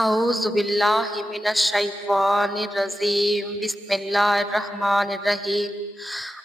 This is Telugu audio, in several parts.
أعوذ بالله من الشيطان الرجيم بسم الله الرحمن الرحيم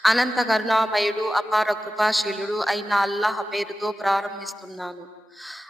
అనంత కరుణామయుడు అపార కృపాశీలుడు అయిన అల్లాహ్ పేరుతో ప్రారంభిస్తున్నాను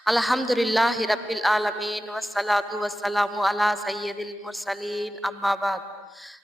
అల్హమ్దులిల్లాహి రబ్బిల్ ఆలమీన్ వస్సలాతు వస్సలాము అలా సయ్యదిల్ ముర్సలీన్ అమ్మాబాద్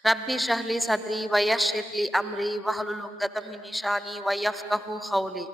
రబ్బి షహ్లి సద్రి వయషిర్లి అమ్రి వహలుల్ ఉగ్దతం మిన్ నిషాని వయఫ్కహు ఖౌలి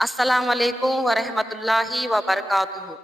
అస్సలాము అలైకుం వరహమతుల్లాహి వబర్కాతుహు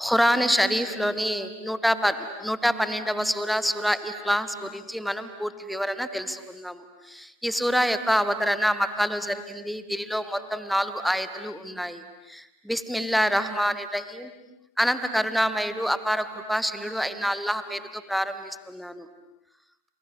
ఖురాన్ షరీఫ్లోని నూట ప నూట పన్నెండవ సూరా సూరా ఇఖ్లాస్ గురించి మనం పూర్తి వివరణ తెలుసుకుందాము. ఈ సూరా యొక్క అవతరణ మక్కాలో జరిగింది. దీనిలో మొత్తం నాలుగు ఆయతులు ఉన్నాయి. బిస్మిల్లా రహమాన్ రహీం. అనంత కరుణామయుడు అపార కృపాశీలుడు అయిన అల్లాహ్ పేరుతో ప్రారంభిస్తున్నాను.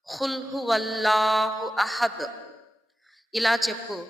హుల్హు వల్లాహు అహద్. ఇలా చెప్పు.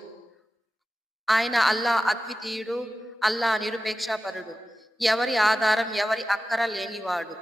ఆయన అల్లా అద్వితీయుడు అల్లా నిరుపేక్షాపరుడు. ఎవరి ఆధారం ఎవరి అక్కర లేనివాడు.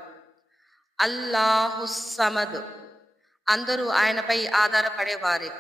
అల్లాహుస్సమద్ అందరూ ఆయనపై ఆధారపడేవారే.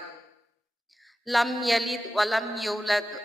లం యలిద్ వలం యౌలద్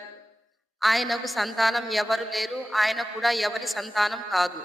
ఆయనకు సంతానం ఎవరు లేరు ఆయన కూడా ఎవరి సంతానం కాదు.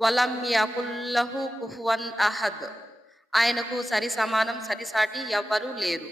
వలం యకుల్లహు కుహువన్ అహద్. ఆయనకు సరి సమానం సరిసాటి ఎవ్వరూ లేరు.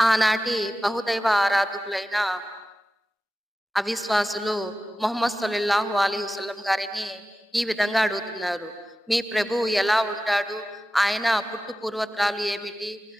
ఆనాటి బహుదైవ ఆరాధకులైన అవిశ్వాసులు మొహమ్మద్ సొల్లాహు అలీ వసలం గారిని ఈ విధంగా అడుగుతున్నారు. మీ ప్రభు ఎలా ఉంటాడు? ఆయన పుట్టు పూర్వత్రాలు ఏమిటి?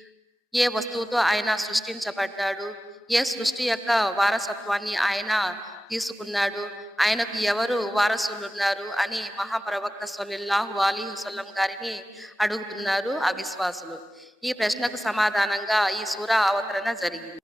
ఏ వస్తువుతో ఆయన సృష్టించబడ్డాడు? ఏ సృష్టి యొక్క వారసత్వాన్ని ఆయన తీసుకున్నాడు? ఆయనకు ఎవరు వారసులున్నారు? అని మహాప్రవక్త సొలిల్లాహు అలీ హుసల్లం గారిని అడుగుతున్నారు అవిశ్వాసులు. ఈ ప్రశ్నకు సమాధానంగా ఈ సూర అవతరణ జరిగింది.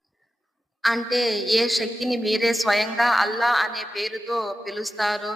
అంటే ఏ శక్తిని మీరే స్వయంగా అల్లా అనే పేరుతో పిలుస్తారు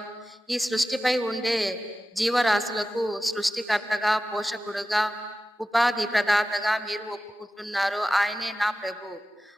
ఈ సృష్టిపై ఉండే జీవరాశులకు సృష్టికర్తగా పోషకుడుగా ఉపాధి ప్రదాతగా మీరు ఒప్పుకుంటున్నారు ఆయనే నా ప్రభు.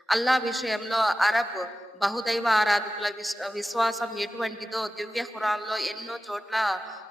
అల్లా విషయంలో అరబ్ బహుదైవ ఆరాధకుల విశ్వాసం ఎటువంటిదో దివ్య హురాన్లో ఎన్నో చోట్ల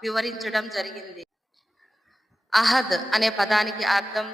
వివరించడం జరిగింది. అహద్ అనే పదానికి అర్థం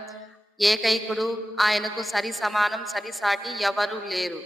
ఏకైకుడు ఆయనకు సరి సమానం సరిసాటి ఎవరూ లేరు.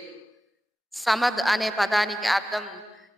సమద్ అనే పదానికి అర్థం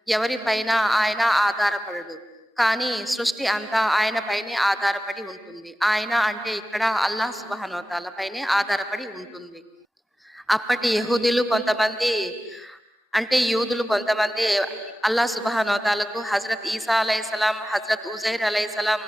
ఎవరిపైన ఆయన ఆధారపడడు. కానీ సృష్టి అంతా ఆయన పైనే ఆధారపడి ఉంటుంది. ఆయన అంటే ఇక్కడ అల్లాహ్ సుబహనోతాల పైనే ఆధారపడి ఉంటుంది. అప్పటి యహూదీలు కొంతమంది అంటే యూదులు కొంతమంది అల్లా సుబహనోతాలకు హజరత్ ఈసా అలైసలాం హజరత్ ఉజైర్ అలైసలాం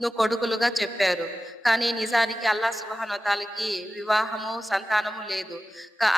ను కొడుకులుగా చెప్పారు. కానీ నిజానికి అల్లా సుబహనోతాలకి వివాహము సంతానము లేదు.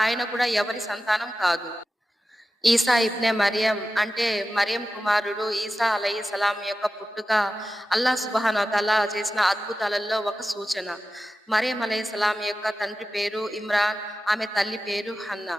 ఆయన కూడా ఎవరి సంతానం కాదు. ఈసా ఇబ్నే మరియం అంటే మరియం కుమారుడు ఈసా అలై సలాం యొక్క పుట్టుక అల్లా సుబహానోతాల చేసిన అద్భుతాలలో ఒక సూచన. మరియం అలహి సలాం యొక్క తండ్రి పేరు ఇమ్రాన్ ఆమె తల్లి పేరు హన్నా.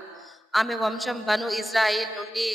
ఆమె వంశం బను ఇజ్రాయిల్ నుండి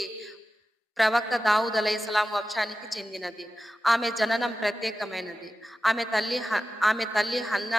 ప్రవక్త దావుద్ అలైసలాం వంశానికి చెందినది. ఆమె జననం ప్రత్యేకమైనది. ఆమె తల్లి ఆమె తల్లి హన్న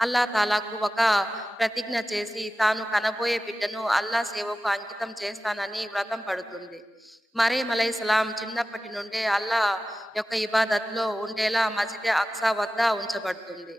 అల్లా తాలాకు ఒక ప్రతిజ్ఞ చేసి తాను కనబోయే బిడ్డను అల్లా సేవకు అంకితం చేస్తానని వ్రతం పడుతుంది. మరేం అలైసలాం చిన్నప్పటి నుండే అల్లా యొక్క ఇబాదత్లో ఉండేలా మజిద్ అక్సా వద్ద ఉంచబడుతుంది.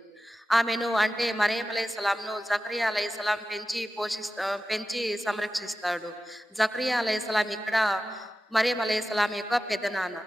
ఆమెను అంటే మరేం అలైసలాంను జక్రియా అలైసలాం పెంచి పోషిస్తా పెంచి సంరక్షిస్తాడు. జక్రియా అలైసలాం ఇక్కడ మరియం అలైహిస్సలాం యొక్క పెదనాన్న.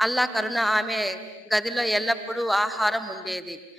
అల్లా కరుణ ఆమె గదిలో ఎల్లప్పుడూ ఆహారం ఉండేది.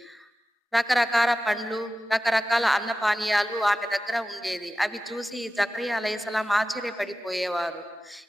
రకరకాల పండ్లు రకరకాల అన్న పానీయాలు ఆమె దగ్గర ఉండేది. అవి చూసి జక్రియా అలైహిస్సలాం ఆశ్చర్యపడిపోయేవారు.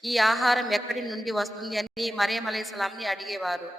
ఈ ఆహారం ఎక్కడి నుండి వస్తుంది అని మరియం అలైహిస్సలాంని అడిగేవారు.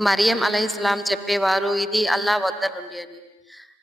మరియం అలైహిస్సలాం చెప్పేవారు ఇది అల్లా వద్ద నుండి అని.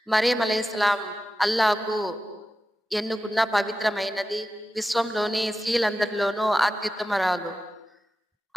మరియం అలైహిస్సలాం అల్లాకు ఎన్నుకున్న పవిత్రమైనది. విశ్వంలోని స్త్రీలందరిలోనూ అత్యుత్తమరాలు.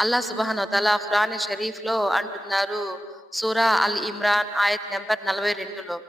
అల్లా సుబహానతల ఖురాన్ షరీఫ్లో అంటున్నారు. సూరా అల్ ఇమ్రాన్ ఆయత్ నెంబర్ నలభై రెండులో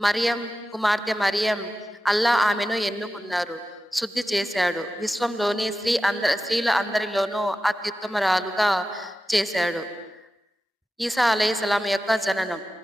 మరియం కుమార్తె మరియం అల్లా ఆమెను ఎన్నుకున్నారు శుద్ధి చేశాడు. విశ్వంలోని స్త్రీ అంద స్త్రీల అందరిలోనూ అత్యుత్తమరాలుగా చేశాడు. ఈసా అలైహిస్లాం యొక్క జననం.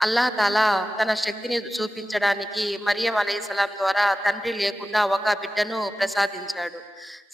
అల్లాహ్ తాలా తన శక్తిని చూపించడానికి మరియం అలైహిస్సలాం ద్వారా తండ్రి లేకుండా ఒక బిడ్డను ప్రసాదించాడు.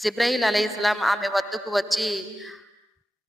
జిబ్రహీల్ అలైహిస్సలాం ఆమె వద్దకు వచ్చి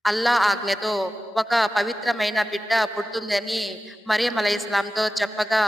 అల్లా ఆజ్ఞతో ఒక పవిత్రమైన బిడ్డ పుడుతుందని మరియం అలైస్లాంతో చెప్పగా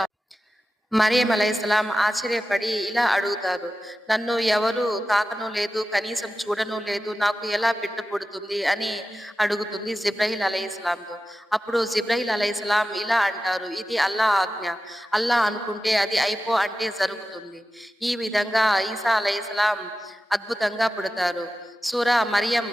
మరియం అలైహిస్సలాం ఆశ్చర్యపడి ఇలా అడుగుతారు. నన్ను ఎవరు తాకను లేదు కనీసం చూడను లేదు నాకు ఎలా బిడ్డ పుడుతుంది అని అడుగుతుంది జిబ్రహిల్ అలైహిస్సలాంతో అప్పుడు జిబ్రహిల్ అలైహిస్సలాం ఇలా అంటారు ఇది అల్లా ఆజ్ఞ. అల్లా అనుకుంటే అది అయిపో అంటే జరుగుతుంది. ఈ విధంగా ఈసా అలైహిస్సలాం అద్భుతంగా పుడతారు. సూరా మరియం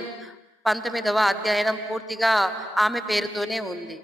పంతొమ్మిదవ అధ్యయనం పూర్తిగా ఆమె పేరుతోనే ఉంది.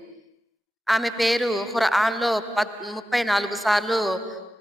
ఆమె పేరు ఖురాన్లో పద్ ముప్పై నాలుగు సార్లు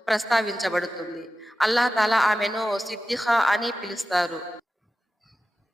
ప్రస్తావించబడుతుంది. అల్లా తాలా ఆమెను సిద్దిహా అని పిలుస్తారు.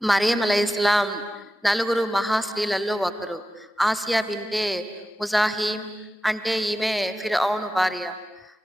మరియం అలైహిస్లాం నలుగురు మహాస్త్రీలలో ఒకరు. ఆసియా బింటే ముజాహీం అంటే ఈమె ఫిర్ఔను భార్య.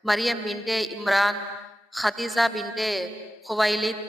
మరియం బింటే ఇమ్రాన్ ఖతీజా బింటే ఖువైలిద్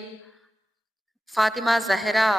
ఫాతిమా జహరా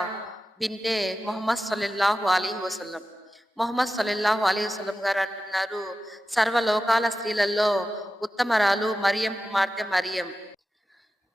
బింటే మొహమ్మద్ సల్లల్లాహు అలీ వసల్లం. మొహమ్మద్ సల్లల్లాహు అలీ వసల్లం గారు అంటున్నారు సర్వలోకాల స్త్రీలలో ఉత్తమరాలు మరియం కుమార్తె మరియం.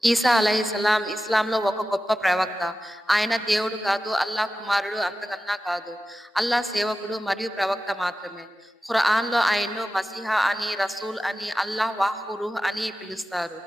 ఈసా అలహిస్లాం ఇస్లాంలో ఒక గొప్ప ప్రవక్త. ఆయన దేవుడు కాదు అల్లా కుమారుడు అంతకన్నా కాదు. అల్లా సేవకుడు మరియు ప్రవక్త మాత్రమే. ఖురాన్లో ఆయన్ను మసిహా అని రసూల్ అని అల్లాహ్ వాహురుహ్ అని పిలుస్తారు.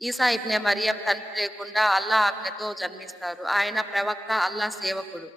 ఈసా ఇబ్నే మరియం తండ్రి లేకుండా అల్లా ఆజ్ఞతో జన్మిస్తారు ఆయన ప్రవక్త అల్లా సేవకుడు.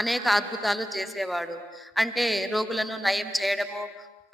అనేక అద్భుతాలు చేసేవాడు. అంటే రోగులను నయం చేయడము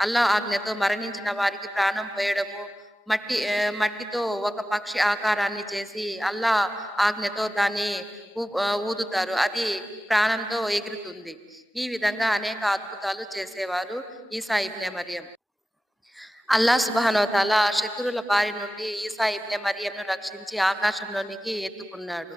అల్లా ఆజ్ఞతో మరణించిన వారికి ప్రాణం పోయడము మట్టి మట్టితో ఒక పక్షి ఆకారాన్ని చేసి అల్లా ఆజ్ఞతో దాన్ని ఊదుతారు. అది ప్రాణంతో ఎగురుతుంది. ఈ విధంగా అనేక అద్భుతాలు చేసేవారు ఈసా ఇబ్నే మరియం. అల్లా సుబహానోతాల శత్రువుల బారి నుండి ఈసా ఇబ్నె మరియంను రక్షించి ఆకాశంలోనికి ఎత్తుకున్నాడు.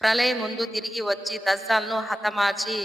ప్రళయం ముందు తిరిగి వచ్చి దజ్జాల్ను హతమార్చి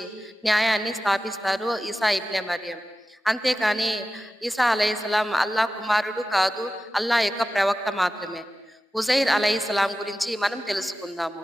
న్యాయాన్ని స్థాపిస్తారు ఈసా ఇబ్నె మరియం. అంతేకాని ఈసా అలైహిస్సలాం అల్లా కుమారుడు కాదు అల్లా యొక్క ప్రవక్త మాత్రమే. ఉజైర్ అలైహిస్సలాం గురించి మనం తెలుసుకుందాము.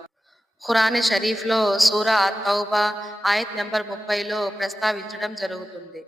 ఖురాన్ షరీఫ్లో సూరా తౌబా ఆయత్ నెంబర్ ముప్పైలో ప్రస్తావించడం జరుగుతుంది.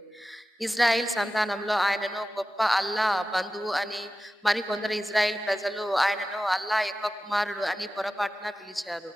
ఇజ్రాయిల్ సంతానంలో ఆయనను గొప్ప అల్లా బంధువు అని మరికొందరు ఇజ్రాయిల్ ప్రజలు ఆయనను అల్లా యొక్క కుమారుడు అని పొరపాటున పిలిచారు.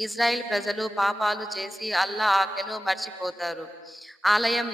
ఇజ్రాయిల్ ప్రజలు పాపాలు చేసి అల్లా ఆజ్ఞను మర్చిపోతారు. ఆలయం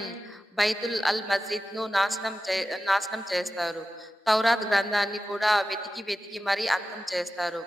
బైతుల్ అల్ మస్జిద్ను నాశనం చే నాశనం చేస్తారు. తౌరాత్ గ్రంథాన్ని కూడా వెతికి వెతికి మరీ అంతం చేస్తారు.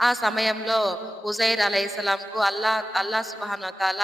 ఆ సమయంలో ఉజైర్ అలైహిస్సలాంకు అల్లా అల్లా సుబానతాల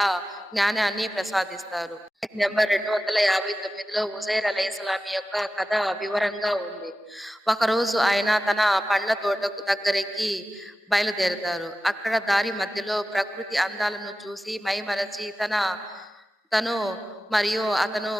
జ్ఞానాన్ని ప్రసాదిస్తారు. నెంబర్ రెండు వందల యాభై తొమ్మిదిలో ఉజైర్ అలైహిస్సలాం యొక్క కథ వివరంగా ఉంది. ఒకరోజు ఆయన తన పండ్ల తోటకు దగ్గరికి బయలుదేరుతారు. అక్కడ దారి మధ్యలో ప్రకృతి అందాలను చూసి మైమరచి తన తను మరియు అతను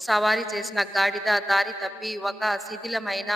సవారీ చేసిన గాడిద దారి తప్పి ఒక శిథిలమైన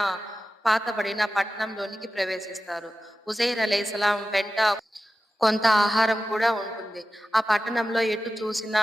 పాతబడిన పట్టణంలోనికి ప్రవేశిస్తారు. హుజైర్ అలైసలాం వెంట కొంత ఆహారం కూడా ఉంటుంది. ఆ పట్టణంలో ఎటు చూసినా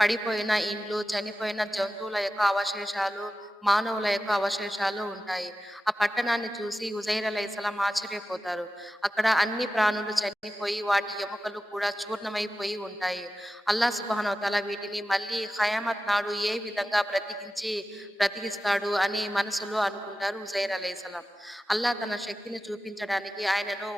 పడిపోయిన ఇండ్లు చనిపోయిన జంతువుల యొక్క అవశేషాలు మానవుల యొక్క అవశేషాలు ఉంటాయి. ఆ పట్టణాన్ని చూసి ఉజైర్ అలైహిస్సలాం ఆశ్చర్యపోతారు. అక్కడ అన్ని ప్రాణులు చనిపోయి వాటి ఎముకలు కూడా చూర్ణమైపోయి ఉంటాయి. అల్లా సుబానవతాల వీటిని మళ్ళీ ఖయామత్ నాడు ఏ విధంగా బ్రతికించి బ్రతికిస్తాడు అని మనసులో అనుకుంటారు ఉజైర్ అలైహిస్సలాం అల్లా తన శక్తిని చూపించడానికి ఆయనను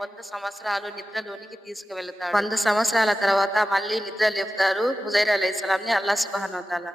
వంద సంవత్సరాలు నిద్రలోనికి తీసుకువెళతాడు. వంద సంవత్సరాల తర్వాత మళ్ళీ నిద్ర లేపుతారు హుజైర్ అలైహిస్సలాం ని అల్లా సుబానవతాల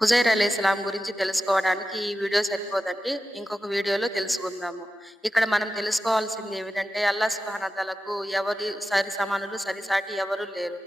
హుజైర్ అలైహిస్సలాం గురించి తెలుసుకోవడానికి ఈ వీడియో సరిపోదండి ఇంకొక వీడియోలో తెలుసుకుందాము. ఇక్కడ మనం తెలుసుకోవాల్సింది ఏమిటంటే అల్లా సుబానతలకు ఎవరి సరి సమానులు సరిసాటి ఎవరు లేరు.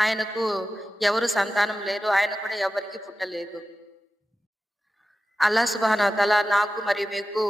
ఆయనకు ఎవరు సంతానం లేరు ఆయన కూడా ఎవరికి పుట్టలేదు. అల్లా సుబానతల నాకు మరియు మీకు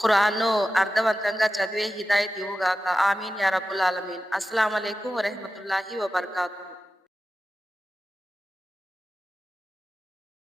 ఖురాన్ను అర్థవంతంగా చదివే హిదాయత్ ఇవ్వుగాక ఆమీన్ యా రబ్బుల్ ఆలమీన్. అస్సలం అయికు వరహమతుల్లాహి వబర్కాతు.